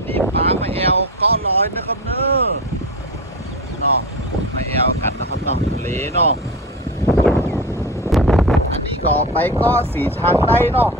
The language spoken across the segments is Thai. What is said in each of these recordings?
วันนี้ปลามาแอลก็ร้อยนะครับเนอะนาะมาแอลกันนะครับนาะทะเลนาะอันนี้ก็ไปก็สีช้างได้นาะ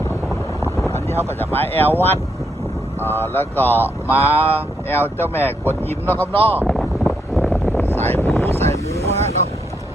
อันนี้เขาก็จะมาแอลวัดอ่าแล้วก็มาแอลเจ้าแม่กวนอิมนะครับนาะสายหมูสายหมูฮะเนาะ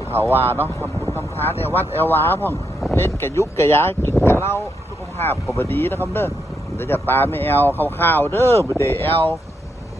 เขาว่าเนาะทำบุญทำทานในวัดแอลวาพ่องเล่นกับยุกกับยากินกับเหล้าสุขภาพก็บดีนะครับเด้อ เดี๋ยวจะปลาไม่แอลข้าวๆเด้อบเดแอล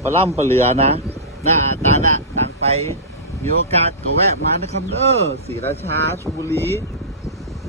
ปลาล่ำปลาเหลือนะหน้าตาหน้าต่างไปมีโอกาสก็แวะมานะครับเด้อศรีราชาชลบุรี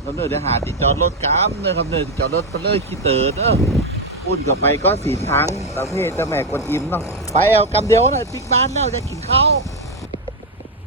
แล้วเด้อเดี๋ยวหาติดจอดรถกามเด้อครับเด้อจอดรถไปเลยขี้เต๋อเด้ออุ่นกับไปก็สีช้างตะเพศจ้าแม่กวนอิมเนาะไปแอลกำเดียวหน่อยปิกบ้านแล้วจะกินข้าว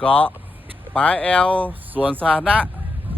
ก็ปลาแอลสวนสาธารณะ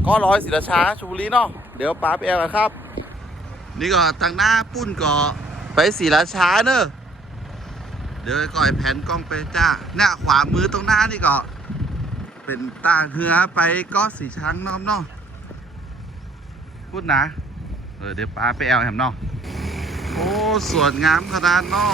ก็ร้อยศรีราชาชลบุรีเนาะเดี๋ยวปลาไปแอลกันครับ นี่ก็ทางหน้าปุ้นก็ไปสีราชาเนอะเดี๋ยวก่อยแผนกล้องไปจ้าเนี่ขวามือตรงหน้านี่ก็เป็นตาเหือไปก็สีช้างน้อมนาะพูดนะเออเดี๋ยวปลาไปแอลแฮมนาะโอ้สวนงามขนาดนาะ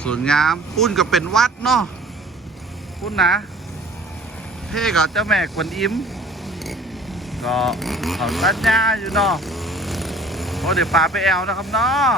สวนงามปุ้นก็เป็นวัดนาะพูดนะเท่กับเจ้าแม่กวนอิมก็เขาตัดหญ้าอยู่นาะเพราะเดี๋ยวปลาไปแอลนะครับเนาะ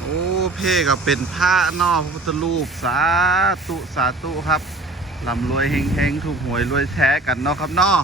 โอ้เพ่ก็เป็นผ้านอพระพุทธรูปสาธุสาธุครับลำรวยเฮงๆถูกหวยรวยแท้กันเนาะครับเนาะ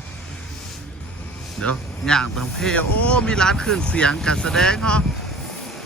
เดี๋ยวย่างไปของเพ่โอ้มีร้านเครื่องเสียงการแสดงเนาะ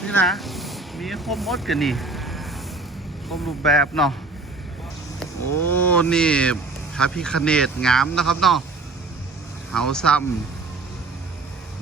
นี่นะ มีคมมดกันนี่คมรูปแบบเนาะโอ้นี่พระพิคเนตงามนะครับเนาะเฮาซ้ำ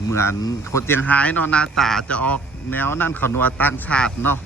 เหมือนคนเตียงไฮ้เนาะหน้าตาจะออกแนวนั่นเขานัวต่างชาติเนาะ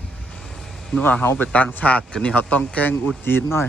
นัวาเฮาไปต่างชาติกันนี่เขาต้องแกล้งอูจีนหน่อย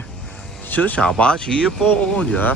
ชื่อสาวบ้าชีโป้เหรอ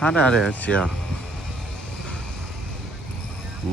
ฮะอะไรเชียว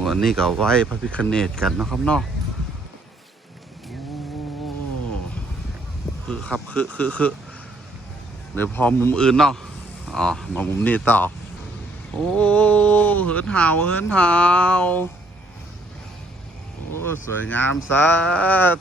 วันนี้ก็ไหว้พระพิคเนตกันนะครับเนาะโอ้คือครับคือคือคือเดี๋ยวพอมุมอื่นเนาะอ๋อมามุมนี้ต่อ โอ้เหินเห่าเหินเห่าโอ้สวยงามสา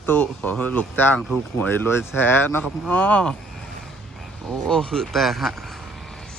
ตุขอให้ลูกจ้างถูกหวยรวยแท้นะครับพ่อโอ้คือแต่ฮะ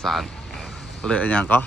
สารเลยอย่างก็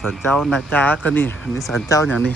สันเจ้านาจาก็นี่อันนี้สันเจ้าอย่างนี้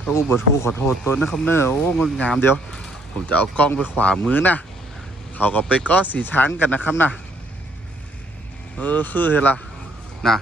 ถ้าอุบัติขอโทษตัวนะครับเนอะโอ้งดงามเดียว ผมจะเอากล้องไปขวามือนะเขาก็ไปก้อสีช้างกันนะครับนะเออคือเห็นละนะ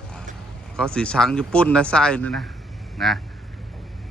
ก็สีช้างอยู่ปุ้นนะไส้นี่นะนะ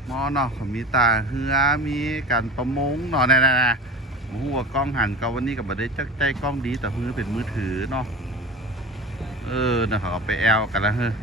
หมอเนาะเขามีตาเหือมีการประมงเนาะนะนะนะหัวกล้องหันก็วันนี้กับบัได้จักใจกล้องดีแต่มือเป็นมือถือเนาะเออนะเขาเอาไปแอลกันแล้วเฮ้ย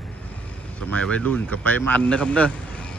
สมัยวัยรุ่นก็ไปมันนะครับเนอะ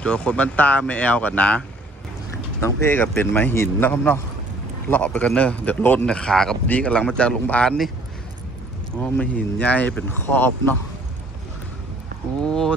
เจอคนบ้านตาไม่แอลกันนะต้องเพ่กับเป็นไม้หินนะครับเนาะเลาะไปกันเนอะเดือดร้อนเนี่ยขากับดีกำลังมาจากโรงพยาบาลนี่โอ้ไม่หินใหญ่เป็นครอบเนาะ โอ้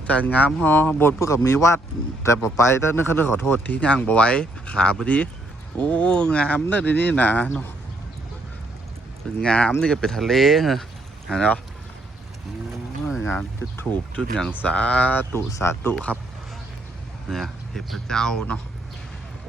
จานงามฮอบนพวกกับมีวัด แต่ปไปแล้วนึกเขาขอโทษที่ย่างบไว้ ขาพอดีโอ้งามเนอะดีนี่นะเนาะงามนี่ก็เป็นทะเลเหรอเห็นเนาะโอ้ยงามจะถูกจุดอย่างสาตุสาตุครับ เนี่ยเทพเจ้าเนาะ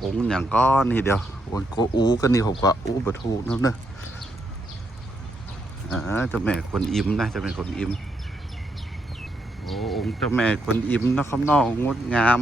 องค์อย่างก้อนนี่เดียววันก็อู้กันนี่ผมก็อู้บะถูกนั่นเนอะอ่าจ้าแม่คนอิ่มนะจ้าแม่คนอิ่ม อ้องค์เจ้าแม่คนอิมนะครับนอกงดงาม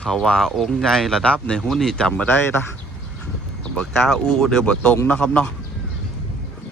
เขาว่าองค์ใหญ่ระดับในหูนี่จำมาได้ละบ่กล้าอู้เดี๋ยวบ่ตรงนะครับเนาะ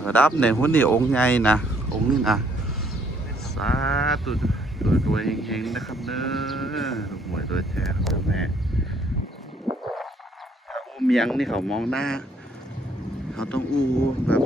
ระดับในหูนี่องค์ใหญ่นะองค์นี่นะสาธุตัวตัวเฮงๆนะครับเน้อหวยตัวแท้ครับเจ้าแม่ถ้าอู้เมียงนี่เขามองหน้า เขาต้องอู้แบบ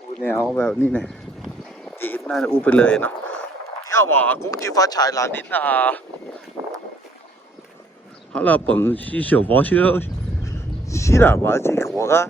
อูแนวแบบนี้เนี่ยจีนน่าจะอูไปเลยเนาะ 你好嘛，公鸡发财啦！您啊，好了，本期小包修洗点吧，这活个，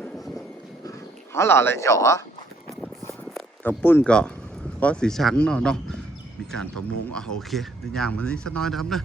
好哪来叫啊？ตำปุ้นก็ก็สีช้างเนาะเนาะมีการประมงอ่ะโอเคในอย่างมันนี้สักน้อยนะครับเนอะ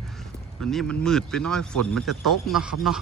วันนี้มันมืดไปหน้อยฝนมันจะตกเนาะครับเนาะ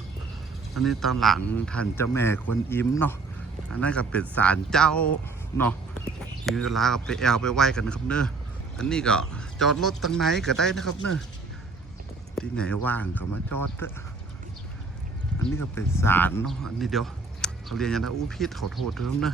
อันนี้ตอนหลังท่านเจ้าแม่ควนอิมเนาะ อันนั้นก็เป็นศาลเจ้าเนาะมีเวลาก็ไปแอลไปไหว้กันนะครับเนอะ อันนี้ก็จอดรถตั้งไหนก็ได้นะครับเนอะที่ไหนว่างก็มาจอดเถอะอันนี้ก็เป็นสารเนาะอันนี้เดี๋ยวเขาเรียนยังไงอู้พิษขอโทษเถอะนะ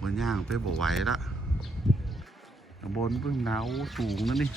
มันย่างไปบ่ไหวละบนเบื้องหนาวสูงนะนี่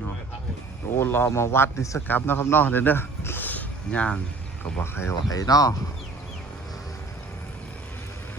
เนาะโอ้รอมาวัดนี่สกับนะครับเนาะเดี๋ยวเด้อย่างก็บอกใครไหวเนาะ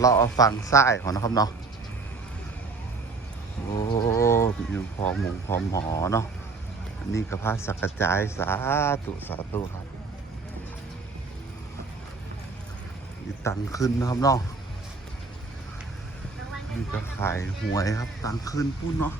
รอเอาฟังซ้ายของนะครับเนาะ โอ้มีพอหมูพอหมอเนาะอันนี้ก็พระสักกระจายสาธุสาธุครับนี่ตังขึ้นนะครับเนาะนี่ก็ขายหวยครับ ตังขึ้นปุ้นเนาะ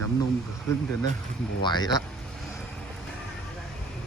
ยำนมก็ขึ้นกันนะไหวละ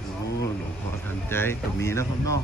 โอ้หลวงพ่อทันใจก็มีนะครับเนาะ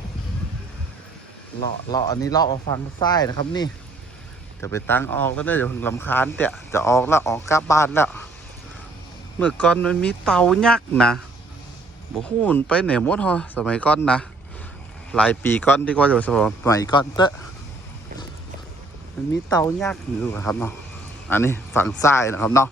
เลาะเลาะอันนี้เลาะมาฟังซ้ายนะครับนี่ จะไปตั้งออกแล้วเด้อเดี๋ยวพึ่งลำคาญเตี่ยจะออกแล้วออกกลับบ้านแล้ว เมื่อก่อนมันมีเตายักษ์นะบ่ฮู้มันไปไหนหมดฮะสมัยก่อนนะหลายปีก่อนที่กว่าจะสมัยก่อนเตะมันมีเตายักษ์อยู่ครับเนาะอันนี้ฝั่งซ้ายนะครับเนาะ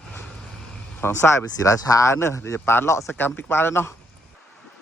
ฝั่งซ้ายเป็นศรีราชาเนอะเดี๋ยวจะปาเลาะสกรรมปิกบ้านแล้วเนาะ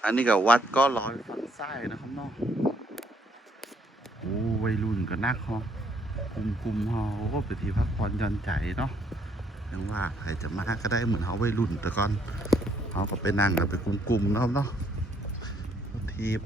อันนี้กับวัดก็ร้อยฝั่งซ้ายนะครับเนาะโอ้วัยรุ่นก็นักฮะ ลุ่มกลุ่มเฮาก็ไปที่พักผ่อนหย่อนใจเนาะยังว่าใครจะมาก็ได้เหมือนเฮาไวัยรุ่นแต่ก่อนเฮาก็ไปนั่งกันไปกลุ่มๆเนาะเนาะทีบ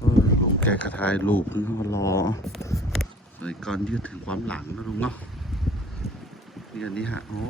เออลงแกกระทายรูปนึงเขารอเลยก่อนยืดถึงความหลังนะลุงเนาะนี่อันนี้ฮะโอ้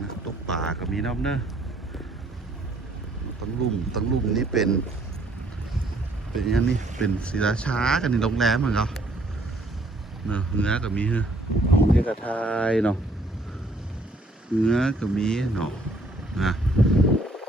นักตกป่าก็มีน้ำเนอะตั้งลุ่มตั้งลุ่มนี่เป็น เป็นอยังนี่เป็นศิลาช้ากันในโรงแรมเหมือนกัน เนาะเนื้อก็มีเฮ้เนื้อกระทายเนาะเนื้อก็มีเนาะนะ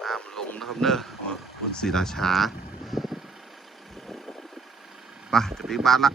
น้ำลงนะครับเนอะอ๋อบนศรีราชาไปจะไปบ้านละ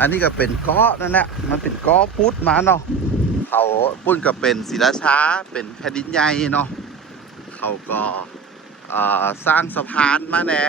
อันนี้ก็เป็นเกาะนั่นแหละ มันเป็นเกาะพุทธมาเนาะ เขาปุ้นก็เป็นศรีราชาเป็นแผ่นดินใหญ่เนาะ เขาก็เอ่อสร้างสะพานมาแน่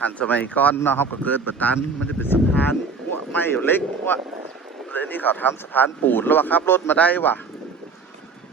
หันสมัยก่อนเนาะครับก็เกิดแบบนั้นมันจะเป็นสะพานหัว ไม่เล็กหัวเลยนี่เขาทำสะพานปูนแล้วว่าครับรถมาได้ว่ะ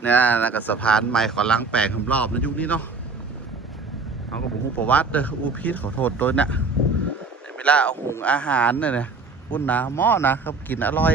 เนี่ยนะกับสะพานใหม่ขอล้างแปลงคำรอบในยุคนี้เนาะเขาก็บอกหูปวัตเด้ออูพีทขอโทษตัวเนี่ยเวลาเอาหุงอาหารเนี่ยนะพุ่นนะหม้อนะครับกินอร่อย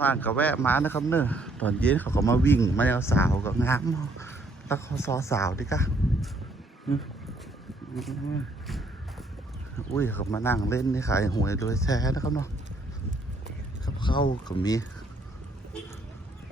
ว่างก็แวะมานะครับเนอะตอนเย็นเขาก็มาวิ่งมาแนวสาวก็งามเนาะแล้วเขาซอสาวดิกะ อุ้ยเขามานั่งเล่นนี่ขายหวยโดยแท้นะครับเนาะกับเข้าวก็มี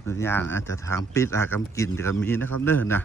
หนึ่งอย่างอาจจะทางปิดอากำกินก็มีนะครับเด้อนะ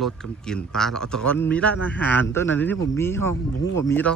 รถกำกินปลาเราแต่ก่อนมีร้านอาหารตัวไหนที่ผมมีห้องผมว่ามีเรา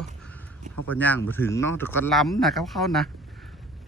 เขาก็ย่างมาถึงเนาะแต่ก่อนล้ำนะกับเข้าวนะ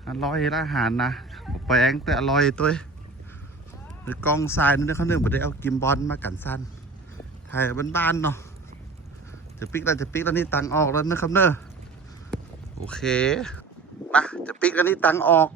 อร่อยร้านอาหารนะแปลงแต่อร่อยตัวกองทรายนั่นนะครับเนื่องไม่ได้เอากิมบอลมากันสั้นไทยบ้านๆเนาะ จะปิกแล้วจะปิกแล้วนี่ตังออกแล้วนะครับเนอะโอเคมาจะปิกแล้วนี่ตังออก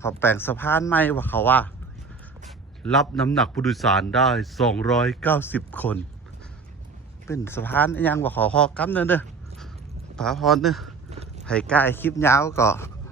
ขอแปลงสะพานใหม่ว่าเขาว่า รับน้ำหนักผู้โดยสารได้ 290 คน เป็นสะพานยังว่าขอหอกั้มเนอะเนอะผาพรเนอะไผ่กายคลิปยาวก็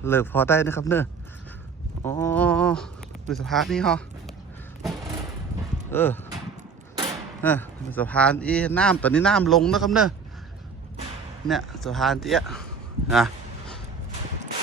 เลิกพอได้นะครับเนอะอ๋อเป็นสะพานนี้ฮะเออ สะพานอีน้ำตอนนี้น้ำลงนะครับเนอะเนี่ยสะพานเตี้ยนะ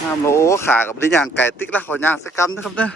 น้ำลงโอ้ขากับได้ยางไก่ติ๊กละขอยางสักกำนะครับเนอะ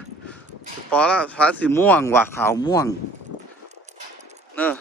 พอละสะพานสีม่วงว่ะขาวม่วงเนอะ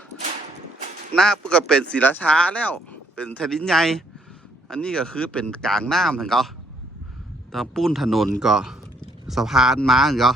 หน้าปุ๊กก็เป็นสีราชาแล้ว เป็นแผ่นดินใหญ่อันนี้ก็คือเป็นกลางน้ำถึงก็ทางปุ้นถนนก็สะพานม้าถึงก็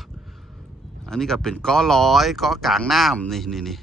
อันนี้ก็เป็นก้อร้อยก้อกลางน้ำนี่นี่นี่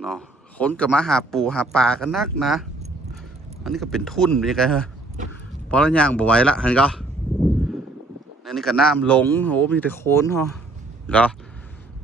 เนาะ คนกับมาหาปูหาปลากันนักนะ อันนี้ก็เป็นทุ่นยังไงฮะพอแล้วย่างบ่ไหวละเห็นก็อันนี้ก็น้ำลงโอ้มีแต่โคนฮะก็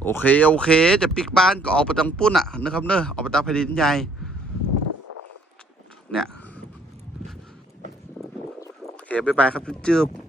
โอเคโอเค จะปิกบ้านก็ออกไปตังปุ้นอะนะครับเนอะออกไปตังแผ่นดินใหญ่เนี่ยโอเคบ๊ายบายครับจุ๊บ